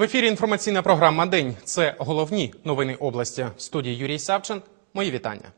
В ефірі інформаційна програма День. Це головні новини області. В студії Юрій Савчин. Мої вітання.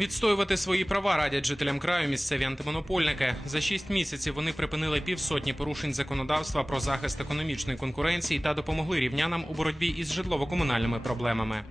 Відстоювати свої права радять жителям краю місцеві антимонопольники. За шість місяців вони припинили півсотні порушень законодавства про захист економічної конкуренції та допомогли рівнянам у боротьбі із житлово-комунальними проблемами.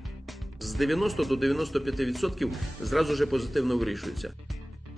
з 90 до 95% зразу ж позитивно вирішується.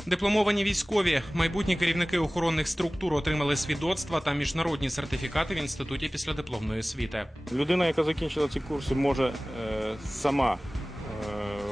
Дипломовані військові, майбутні керівники охоронних структур отримали свідоцтва та міжнародні сертифікати в інституті післядипломної освіти. Людина, яка закінчила ці курси, може е, сама е,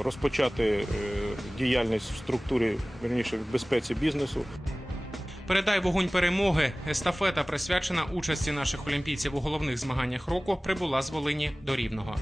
розпочати е, діяльність в структурі, верніше в безпеці бізнесу. Передай вогонь перемоги. Естафета, присвячена участі наших олімпійців у головних змаганнях року, прибула з Волині до Рівного.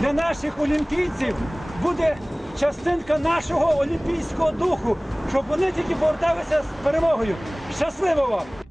для наших олімпійців буде частинка нашого олімпійського духу, щоб вони тільки поверталися з перемогою. Щасливо вам!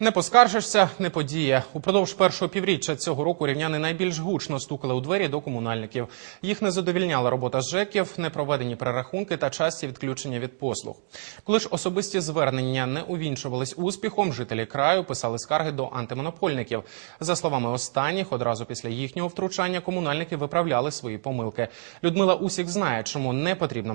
Не поскаржишся, не подіє. Упродовж першого півріччя цього року рівняни найбільш гучно стукали у двері до комунальників. Їх не задовільняла робота ЖЕКів, непроведені перерахунки та часті відключення від послуг. Коли ж особисті звернення не увінчувались успіхом, жителі краю писали скарги до антимонопольників. За словами останніх, одразу після їхнього втручання комунальники виправляли свої помилки. Людмила Усік знає, чому не потрібно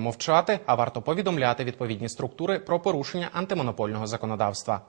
мовчати, а варто повідомляти відповідні структури про порушення антимонопольного законодавства.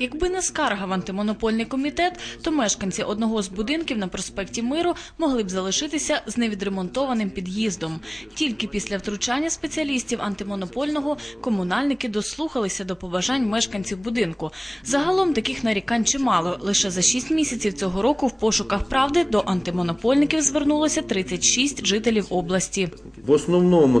Якби не скарга в антимонопольний комітет, то мешканці одного з будинків на проспекті Миру могли б залишитися з невідремонтованим під'їздом. Тільки після втручання спеціалістів антимонопольного комунальники дослухалися до побажань мешканців будинку. Загалом таких нарікань чимало. Лише за шість місяців цього року в пошуках правди до антимонопольників звернулося 36 жителів області. В основному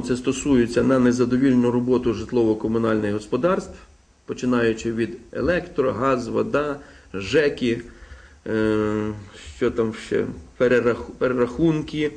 це стосується на незадовільну роботу житлово-комунальних господарств, починаючи від електро, газ, вода, ЖЕКи, е, що там ще, перерах- перерахунки,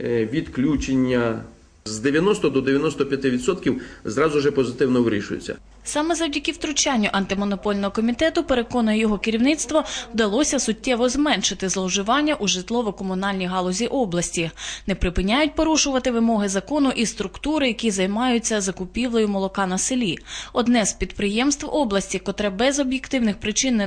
е, відключення. З 90 до 95% зразу ж позитивно вирішується. Саме завдяки втручанню антимонопольного комітету, переконує його керівництво, вдалося суттєво зменшити зловживання у житлово-комунальній галузі області. Не припиняють порушувати вимоги закону і структури, які займаються закупівлею молока на селі. Одне з підприємств області, котре без об'єктивних причин не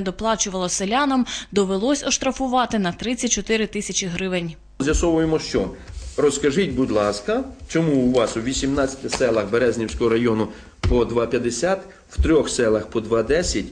доплачувало селянам, довелось оштрафувати на 34 тисячі гривень. З'ясовуємо, що розкажіть, будь ласка, чому у вас у 18 селах Березнівського району по 2,50, в трьох селах по 2,10,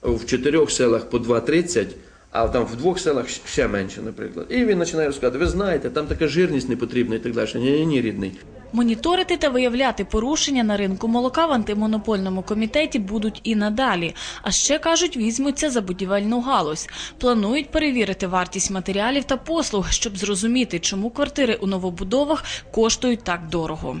в чотирьох селах по 2,30, а там в двох селах ще менше, наприклад. І він починає розказати, ви знаєте, там така жирність не потрібна і так далі. Ні, ні, ні, рідний. Моніторити та виявляти порушення на ринку молока в антимонопольному комітеті будуть і надалі. А ще кажуть, візьмуться за будівельну галузь. Планують перевірити вартість матеріалів та послуг, щоб зрозуміти, чому квартири у новобудовах коштують так дорого.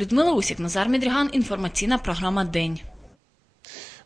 Людмила Усік, Назар Мідріган. Інформаційна програма День.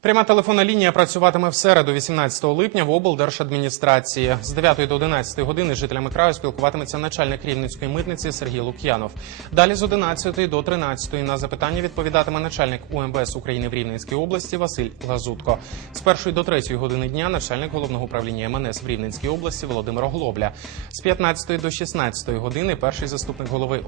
Пряма телефонна лінія працюватиме в середу, 18 липня, в облдержадміністрації. З 9 до 11 години з жителями краю спілкуватиметься начальник рівненської митниці Сергій Лук'янов. Далі з 11 до 13 на запитання відповідатиме начальник УМВС України в Рівненській області Василь Лазутко. З 1 до 3 години дня начальник головного управління МНС в Рівненській області Володимир Оглобля. З 15 до 16 години перший заступник голови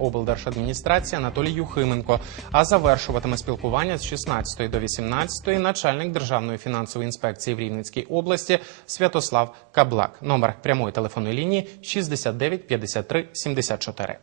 облдержадміністрації Анатолій Юхименко. А завершуватиме спілкування з 16 до 18 начальник Державної фінансової інспекції в Рівненській області Святослав Каблак. Номер прямої телефонної лінії 69 53 74.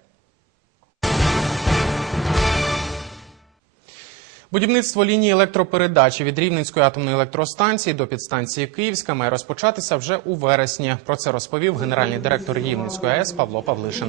Будівництво лінії електропередачі від Рівненської атомної електростанції до підстанції Київська має розпочатися вже у вересні. Про це розповів генеральний директор Рівненської АЕС Павло Павлишин.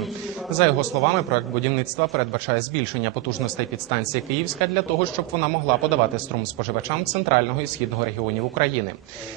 За його словами, проект будівництва передбачає збільшення потужностей підстанції Київська для того, щоб вона могла подавати струм споживачам центрального і східного регіонів України.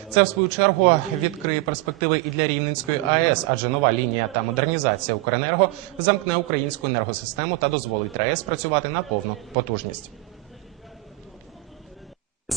Це в свою чергу відкриє перспективи і для Рівненської АЕС, адже нова лінія та модернізація Укренерго замкне українську енергосистему та дозволить РАЕС працювати на повну потужність.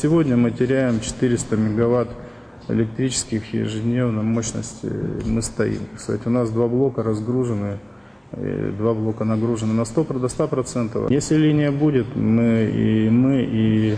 Сегодня мы теряем 400 мегаватт электрических ежедневно мощности. Мы стоим. Кстати, у нас два блока разгружены, э, два блока нагружены на 100, до 100%. Если линия будет, мы и мы, и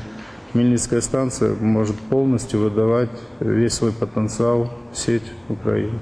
Хмельницкая станция может полностью выдавать весь свой потенциал в сеть Украины.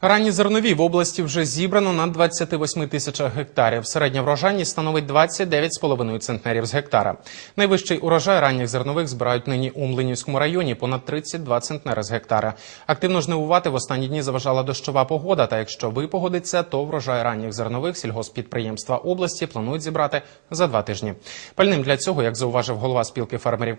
Ранні зернові в області вже зібрано на 28 тисячах гектарів. Середня врожайність становить 29,5 центнерів з гектара. Найвищий урожай ранніх зернових збирають нині у Млинівському районі понад 32 центнери з гектара. Активно жнивувати в останні дні заважала дощова погода. Та якщо випогодиться, то врожай ранніх зернових сільгоспідприємства області планують зібрати за два тижні. Пальним для цього, як зауважив голова спілки фермерів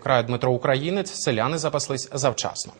краю Дмитро Українець, селяни запаслись завчасно.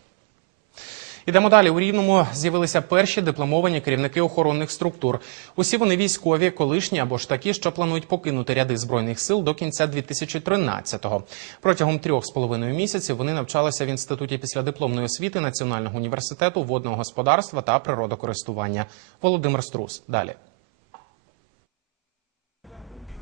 Ідемо далі. У Рівному з'явилися перші дипломовані керівники охоронних структур. Усі вони військові, колишні або ж такі, що планують покинути ряди збройних сил до кінця 2013-го. Протягом трьох з половиною місяців вони навчалися в інституті післядипломної освіти Національного університету водного господарства та природокористування. Володимир Струс. Далі.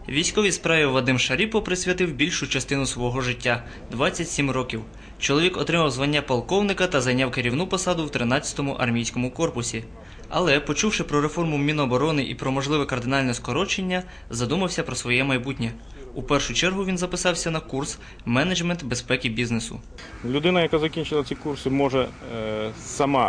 Військовій справі Вадим Шаріпо присвятив більшу частину свого життя 27 років. Чоловік отримав звання полковника та зайняв керівну посаду в 13-му армійському корпусі. Але, почувши про реформу Міноборони і про можливе кардинальне скорочення, задумався про своє майбутнє. У першу чергу він записався на курс менеджмент безпеки бізнесу. Людина, яка закінчила ці курси, може е, сама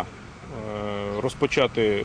е, розпочати е,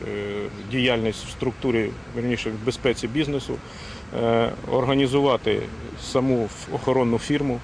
діяльність в структурі, верніше в безпеці бізнесу, організувати саму охоронну фірму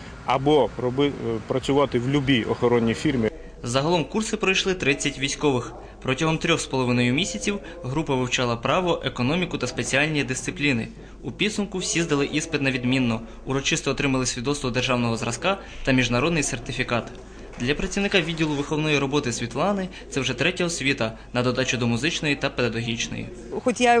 або роби, е, працювати в будь-якій охоронній фірмі. Загалом курси пройшли 30 військових. Протягом трьох з половиною місяців група вивчала право, економіку та спеціальні дисципліни. У підсумку всі здали іспит на відмінно, урочисто отримали свідоцтво державного зразка та міжнародний сертифікат. Для працівника відділу виховної роботи Світлани це вже третя освіта на додачу до музичної та педагогічної. Хоч я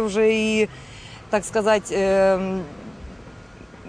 вже і, так сказати, ем,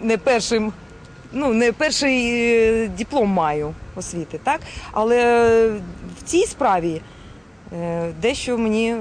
не першим, ну, не перший е, диплом маю освіти, так? Але в цій справі е, дещо мені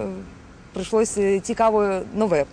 прийшлося цікаво нове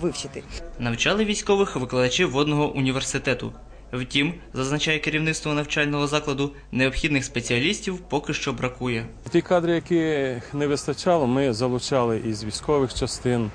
вивчити. Навчали військових викладачі водного університету. Втім, зазначає керівництво навчального закладу, необхідних спеціалістів поки що бракує. Ті кадри, які не вистачало, ми залучали із військових частин, е,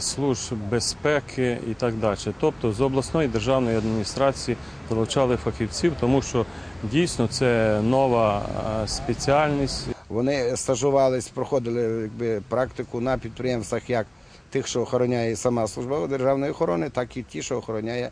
служб безпеки і так далі. Тобто з обласної державної адміністрації залучали фахівців, тому що дійсно це нова е, спеціальність. Вони стажувались, проходили якби, практику на підприємствах як тих, що охороняє сама служба державної охорони, так і ті, що охороняє, е,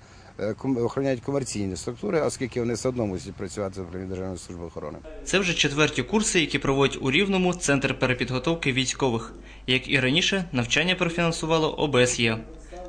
охороняють комерційні структури, оскільки вони все одно мусять працювати в управлінні Державної служби охорони. Це вже четверті курси, які проводять у Рівному Центр перепідготовки військових. Як і раніше, навчання профінансувало ОБСЄ.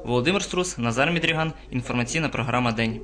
Володимир Струс, Назар Мідріган, інформаційна програма День.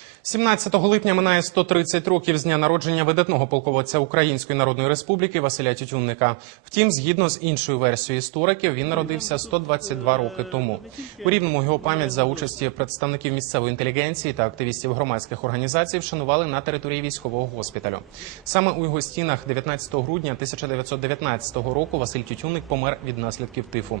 17 липня минає 130 років з дня народження видатного полководця Української Народної Республіки Василя Тютюнника. Втім, згідно з іншою версією істориків, він народився 122 роки тому. У рівному його пам'ять за участі представників місцевої інтелігенції та активістів громадських організацій вшанували на території військового госпіталю. Саме у його стінах 19 грудня 1919 року Василь Тютюнник помер від наслідків тифу.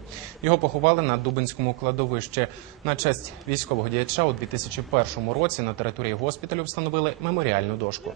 Його поховали на Дубинському кладовищі. На честь військового діяча у 2001 році на території госпіталю встановили меморіальну дошку.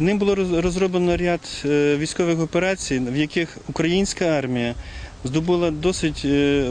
Ним було розроблено ряд е, військових операцій, в яких українська армія здобула досить е,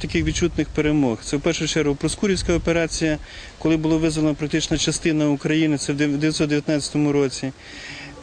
таких відчутних перемог. Це в першу чергу Проскурівська операція, коли було визволено практично частина України, це в 1919 році.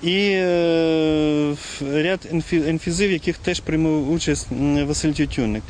І е, ряд інфі- інфізив, яких теж приймав участь Василь Тютюнник.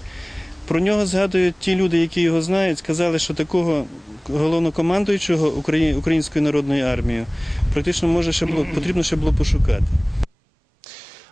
Про нього згадують ті люди, які його знають, сказали, що такого головнокомандуючого Української народної армії практично може ще було потрібно ще було пошукати.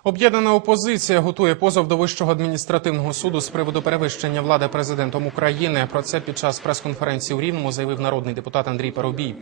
Об'єднана опозиція готує позов до Вищого адміністративного суду з приводу перевищення влади президентом України. Про це під час прес-конференції у Рівному заявив народний депутат Андрій Парубій.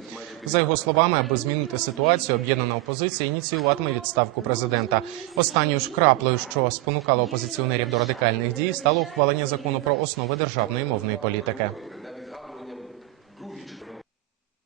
За його словами, аби змінити ситуацію, об'єднана опозиція ініціюватиме відставку президента. Останньою ж краплею, що спонукала опозиціонерів до радикальних дій, стало ухвалення закону про основи державної мовної політики.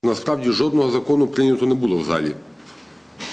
Насправді жодного закону прийнято не було в залі.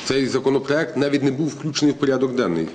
Цей законопроект навіть не був включений в порядок денний.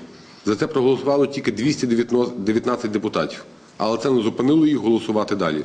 За це проголосувало тільки 219 депутатів. Але це не зупинило їх голосувати далі.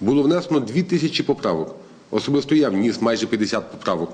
Було внесено 2000 поправок. Особисто я вніс майже 50 поправок.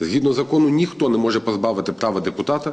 Згідно закону, ніхто не може позбавити права депутата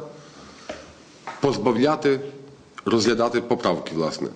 позбавляти, розглядати поправки, власне.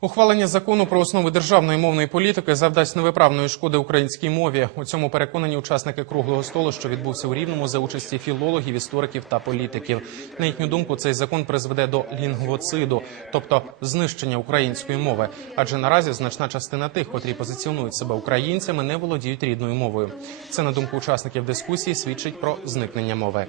Ухвалення закону про основи державної мовної політики завдасть невиправної шкоди українській мові. У цьому переконані учасники круглого столу, що відбувся у Рівному за участі філологів, істориків та політиків. На їхню думку, цей закон призведе до лінгвоциду, тобто знищення української мови. Адже наразі значна частина тих, котрі позиціонують себе українцями, не володіють рідною мовою. Це на думку учасників дискусії свідчить про зникнення мови.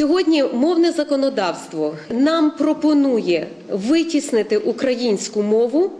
Сьогодні мовне законодавство нам пропонує витіснити українську мову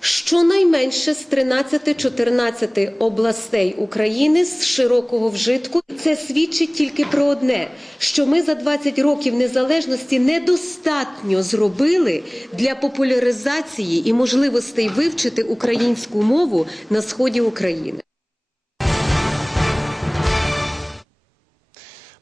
щонайменше з 13-14 областей України з широкого вжитку. Це свідчить тільки про одне: що ми за 20 років незалежності недостатньо зробили для популяризації і можливостей вивчити українську мову на сході України.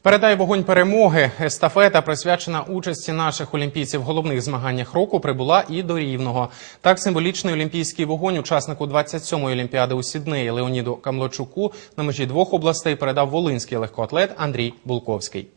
Передай вогонь перемоги. Естафета, присвячена участі наших олімпійців в головних змаганнях року, прибула і до рівного. Так, символічний олімпійський вогонь учаснику 27-ї олімпіади у Сіднеї Леоніду Камлочуку на межі двох областей передав волинський легкоатлет Андрій Булковський.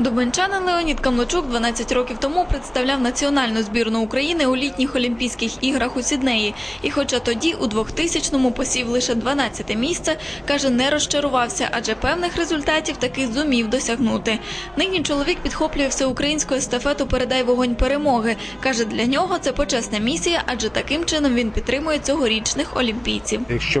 Дубенчанин Леонід Камлочук 12 років тому представляв національну збірну України у літніх Олімпійських іграх у Сіднеї. І хоча тоді у 2000-му посів лише 12 місце, каже, не розчарувався, адже певних результатів таки зумів досягнути. Нині чоловік підхоплює всеукраїнську естафету «Передай вогонь перемоги». Каже, для нього це почесна місія, адже таким чином він підтримує цьогорічних олімпійців. Якщо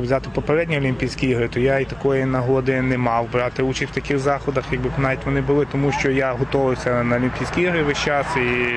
взяти попередні Олімпійські ігри, то я і такої нагоди не мав брати участь в таких заходах, якби навіть вони були, тому що я готувався на Олімпійські ігри весь час, і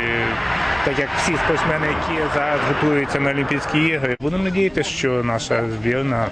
так як всі спортсмени, які зараз готуються на Олімпійські ігри, будемо надіятися, що наша збірна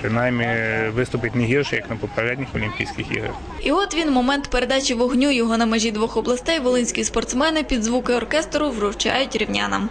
принаймні виступить не гірше, як на попередніх Олімпійських іграх. І от він момент передачі вогню його на межі двох областей. Волинські спортсмени під звуки оркестру вручають рівнянам.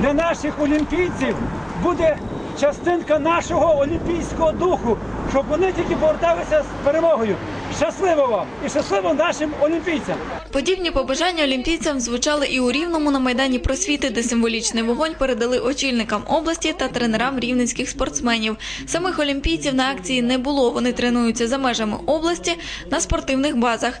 Для наших олімпійців буде частинка нашого олімпійського духу, щоб вони тільки поверталися з перемогою. Щасливо вам і щасливо нашим олімпійцям! Подібні побажання олімпійцям звучали і у Рівному на майдані просвіти, де символічний вогонь передали очільникам області та тренерам рівненських спортсменів. Самих олімпійців на акції не було. Вони тренуються за межами області на спортивних базах.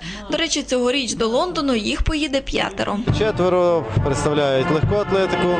До речі, цьогоріч до Лондону їх поїде п'ятеро. Четверо представляють легку атлетику.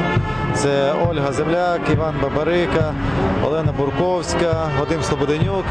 Це Ольга Земляк, Іван Бабарика, Олена Бурковська, Вадим Слободенюк.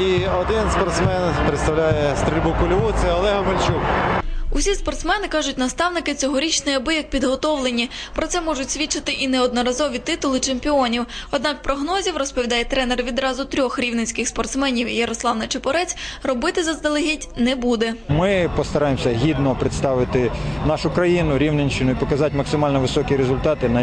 І один спортсмен представляє стрільбу кульову. Це Олег Мельчук. Усі спортсмени кажуть, наставники цьогоріч неабияк підготовлені. Про це можуть свідчити і неодноразові титули чемпіонів. Однак прогнозів, розповідає тренер відразу трьох рівненських спортсменів Ярослав Нечипорець, робити заздалегідь не буде. Ми постараємося гідно представити нашу країну, Рівненщину і показати максимально високі результати, на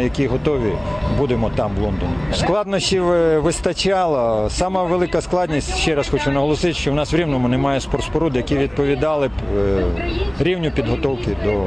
які готові будемо там, в Лондоні. Складнощів е, вистачало. Сама велика складність, ще раз хочу наголосити, що в нас в Рівному немає спортспоруд, які відповідали б е, рівню підготовки до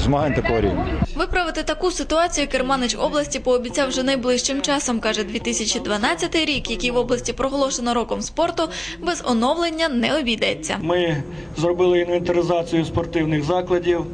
змагань такого рівня. Виправити таку ситуацію керманич області пообіцяв вже найближчим часом. каже, 2012 рік, який в області проголошено роком спорту, без оновлення не обійдеться. Ми зробили інвентаризацію спортивних закладів.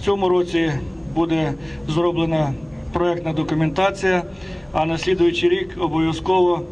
В цьому році буде зроблена проєктна документація, а на слідуючий рік обов'язково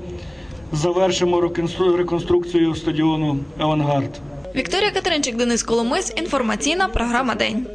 завершимо реконстру- реконструкцію стадіону Авангард. Вікторія Катеринчик, Денис Коломис. Інформаційна програма День.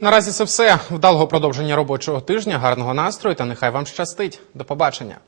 Наразі це все. Вдалого продовження робочого тижня, гарного настрою та нехай вам щастить. До побачення.